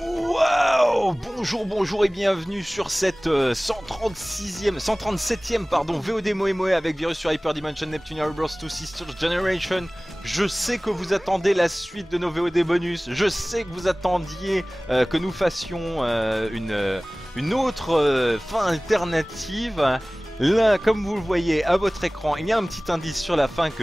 Waouh Bonjour, bonjour et bienvenue sur cette 136e, 137e pardon, VOD Moe Moe avec Virus sur Hyper Dimension Neptune Rebirth 2 Sisters Generation. Je sais que vous attendez la suite de nos VOD bonus. Je sais que vous attendiez euh, que nous fassions euh, une, euh, une autre fin alternative. Là, comme vous le voyez à votre écran, il y a un petit indice sur la fin que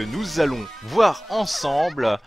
nous allons voir ensemble.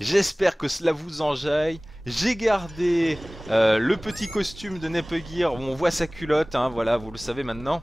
J'espère que cela vous enjaille. J'ai gardé euh, le petit costume de Nepegir où on voit sa culotte, hein, voilà, vous le savez maintenant.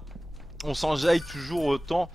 On s'enjaille toujours autant.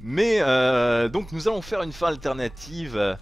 Mais euh, donc nous allons faire une fin alternative.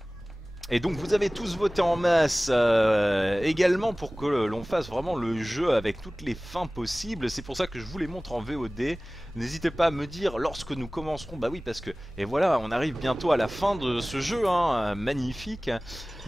Et donc vous avez tous voté en masse euh, également pour que l'on fasse vraiment le jeu avec toutes les fins possibles. C'est pour ça que je vous les montre en VOD. N'hésitez pas à me dire lorsque nous commencerons. Bah oui parce que et voilà on arrive bientôt à la fin de ce jeu hein, magnifique.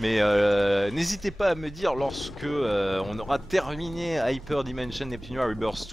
Mais euh, n'hésitez pas à me dire lorsque euh, on aura terminé Hyper Dimension Neptune Rebirth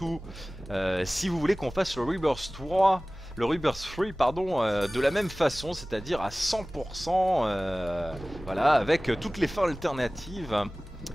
2 si vous voulez qu'on fasse le Rebirth 3 le Rebirth 3 pardon, euh, de la même façon, c'est-à-dire à 100%, euh, voilà, avec toutes les fins alternatives,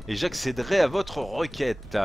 et j'accéderai à votre requête.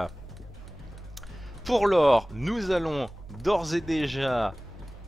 Pour l'or, nous allons d'ores et déjà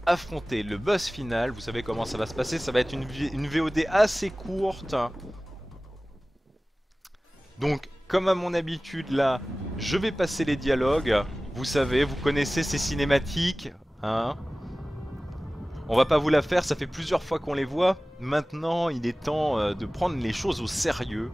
affronter le boss final, vous savez comment ça va se passer, ça va être une, une VOD assez courte. Donc, comme à mon habitude là, je vais passer les dialogues, vous savez, vous connaissez ces cinématiques, hein on va pas vous la faire, ça fait plusieurs fois qu'on les voit. Maintenant, il est temps euh, de prendre les choses au sérieux.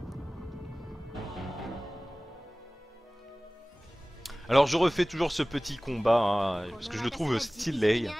Alors je refais toujours ce petit combat, hein, parce que je le trouve stylé.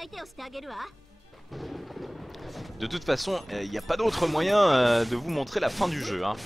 De toute façon, euh, il n'y a pas d'autre moyen euh, de vous montrer la fin du jeu. Hein.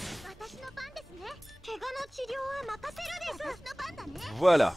Voilà.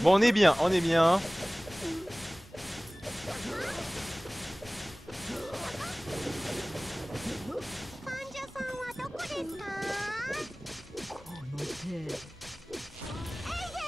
Bon, on est bien, on est bien.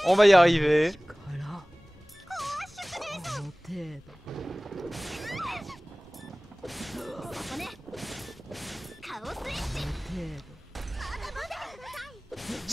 On va y arriver.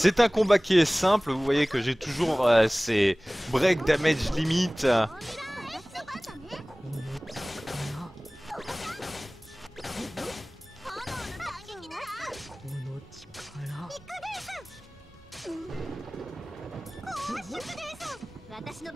C'est un combat qui est simple, vous voyez que j'ai toujours euh, ces break damage limit.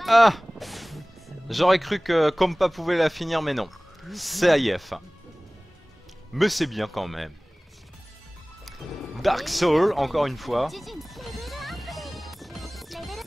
Ah J'aurais cru que Kompa pouvait la finir, mais non. C'est AIF. Mais c'est bien quand même. Dark Soul, encore une fois.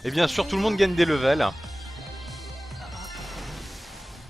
Et bien sûr, tout le monde gagne des levels.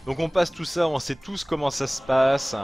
Donc on passe tout ça, on sait tous comment ça se passe.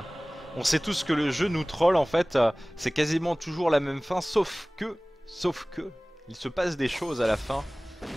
On sait tous que le jeu nous troll en fait. C'est quasiment toujours la même fin, sauf que, sauf que, il se passe des choses à la fin.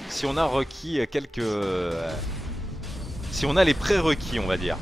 Si on a requis quelques... Si on a les prérequis, on va dire.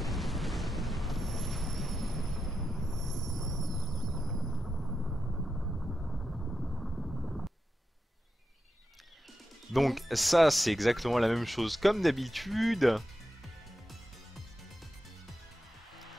Donc ça c'est exactement la même chose comme d'habitude.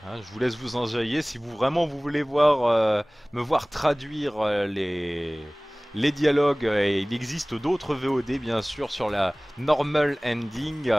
Hein, je vous laisse vous enjailler si vous vraiment vous voulez voir euh, me voir traduire euh, les, les dialogues. et il existe d'autres VOD bien sûr sur la normal ending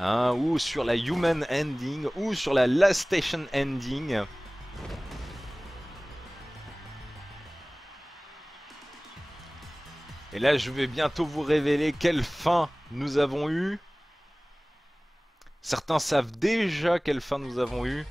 hein, ou sur la human ending ou sur la last station ending. Et là, je vais bientôt vous révéler quelle fin nous avons eu. Certains savent déjà quelle fin nous avons eu.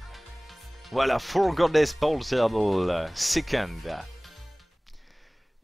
Voilà, For Goddess Possible Second.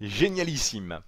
Génialissime.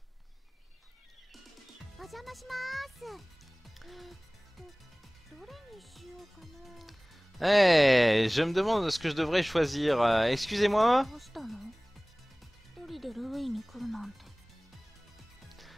Eh, je me demande ce que je devrais choisir. Euh, excusez-moi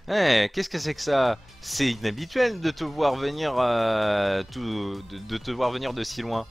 eh, qu'est-ce que c'est que ça? C'est inhabituel de te voir venir euh, de, te voir venir de si loin.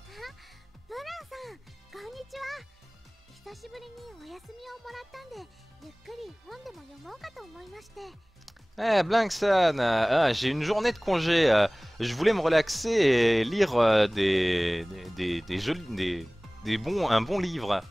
Eh, Blanksan, euh, ah, j'ai une journée de congé. euh, je voulais me relaxer et lire des, des, des, des, des bons, un bon livre.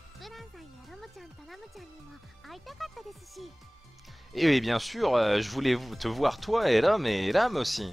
Et, et bien sûr, euh, je voulais te voir toi, Elam et Elam aussi.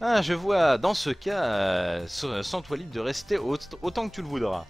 Ah, je vois, dans ce cas, euh, sens-toi libre de rester autant que tu le voudras.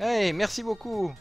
Hey, merci beaucoup.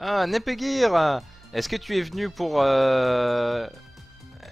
Ah, Nepegir Est-ce que tu es venu pour... Euh,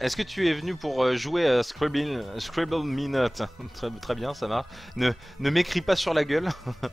est-ce que tu es venu pour euh, jouer Scribble, Scribble Minute très, très, bien, ça marche. Ne, ne m'écris pas sur la gueule.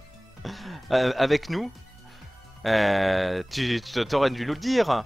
Euh, avec nous euh, Tu t'aurais dû le dire.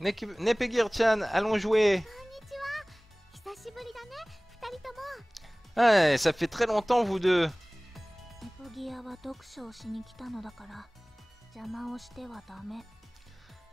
Nepegirchan, allons jouer Ouais, ça fait très longtemps, vous deux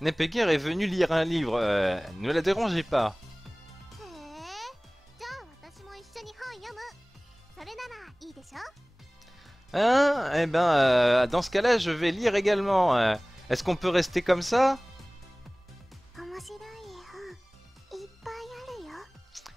Nepeguer est venu lire un livre, euh, ne la dérangez pas. Hein? Eh ben, euh, dans ce cas-là, je vais lire également. Euh. Est-ce qu'on peut rester comme ça?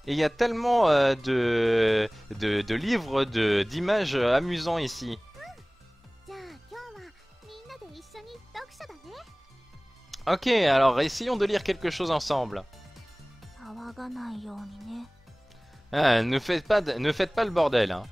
Et il y a tellement euh, de, de, de, livres, d'images amusants ici. Ah, Ok, alors essayons de lire quelque chose ensemble. Ne faites pas, ne faites pas le bordel. Hein.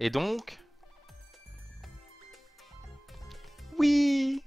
Et donc? Oui.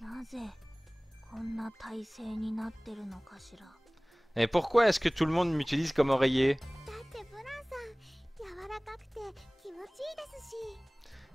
Et pourquoi est-ce que tout le monde m'utilise comme oreiller?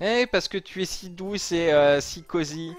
Eh, parce que tu es si douce et euh, si cosy.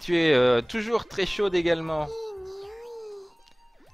Tu es euh, toujours très chaude également.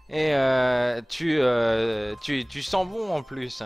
Et euh, tu, tu, tu sens bon en plus.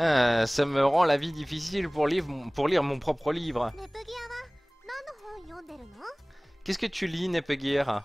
Ah, ça me rend la vie difficile pour, lire, pour lire mon propre livre. Qu'est-ce que tu lis, Nepegir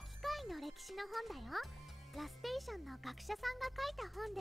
学者さんが書いた本で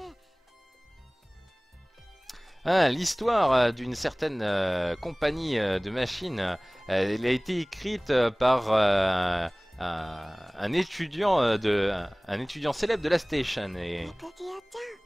Ah, l'histoire euh, d'une certaine euh, compagnie euh, de machines. euh, elle a été écrite euh, par euh, un, un étudiant euh, de un, un étudiant célèbre de la station. Et ネプギアちゃん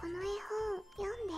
この絵本読んで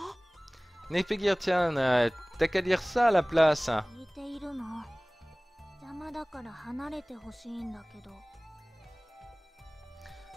Nepegir, tiens, euh, t'as qu'à lire ça à la place.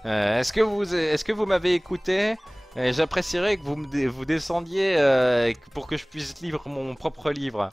Euh, est-ce que vous, est-ce que vous m'avez écouté? Euh, j'apprécierais que vous vous descendiez euh, pour que je puisse lire mon propre livre.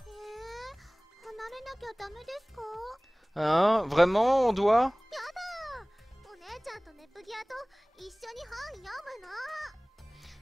Hein? Vraiment, on doit?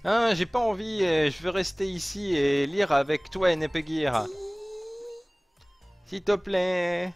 Hein, j'ai pas envie, je veux rester ici et lire avec toi et Nepegear. S'il te plaît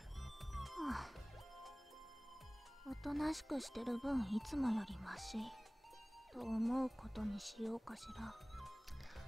おとなしくしてる分いつもよりマシと思うことにしようかしら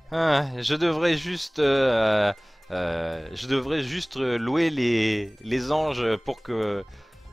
Ah, je devrais juste, euh, euh, je devrais juste euh, louer les, les anges pour que,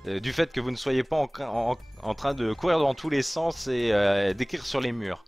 euh, du fait que vous ne soyez pas en, en- en train de courir dans tous les sens et euh, d'écrire sur les murs.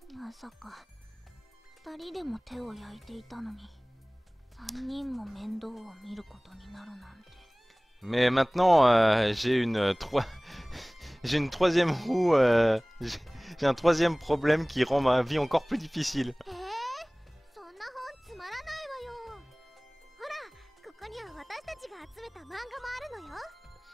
mais maintenant, euh, j'ai une, trois... j'ai une troisième roue, euh, j'ai un troisième problème qui rend ma vie encore plus difficile.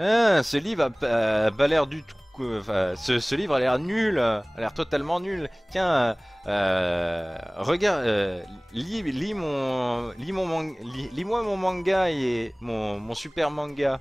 Ah, ce livre a pas l'air du tout ce, ce, livre a l'air nul, a l'air totalement nul. Tiens, euh, euh, regarde, euh, lis, lis mon, lis mon, lis-moi mon manga et mon, super manga.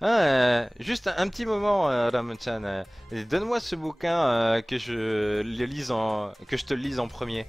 Ah, ah juste un, petit moment, Ramachan. Donne-moi ce bouquin que je le lise en, que je te lise en premier.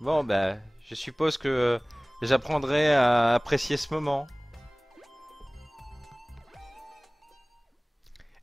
Bon, bah, je suppose que j'apprendrai à apprécier ce moment.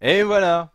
Et voilà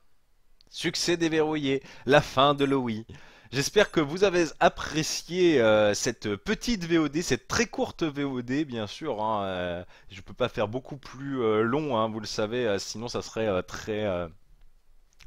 Succès déverrouillé, la fin de Lowy. J'espère que vous avez apprécié euh, cette petite VOD, cette très courte VOD bien sûr. Hein, euh, je peux pas faire beaucoup plus euh, long, hein, vous le savez, sinon ça serait très,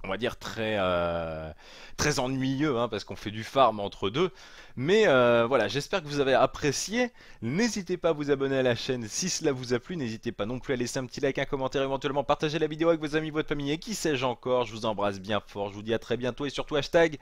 on va dire très, euh, très ennuyeux, hein, parce qu'on fait du farm entre deux. Mais euh, voilà, j'espère que vous avez apprécié. N'hésitez pas à vous abonner à la chaîne si cela vous a plu. N'hésitez pas non plus à laisser un petit like, un commentaire, éventuellement partager la vidéo avec vos amis, votre famille et qui sais-je encore. Je vous embrasse bien fort. Je vous dis à très bientôt et surtout hashtag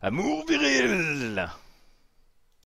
amour viril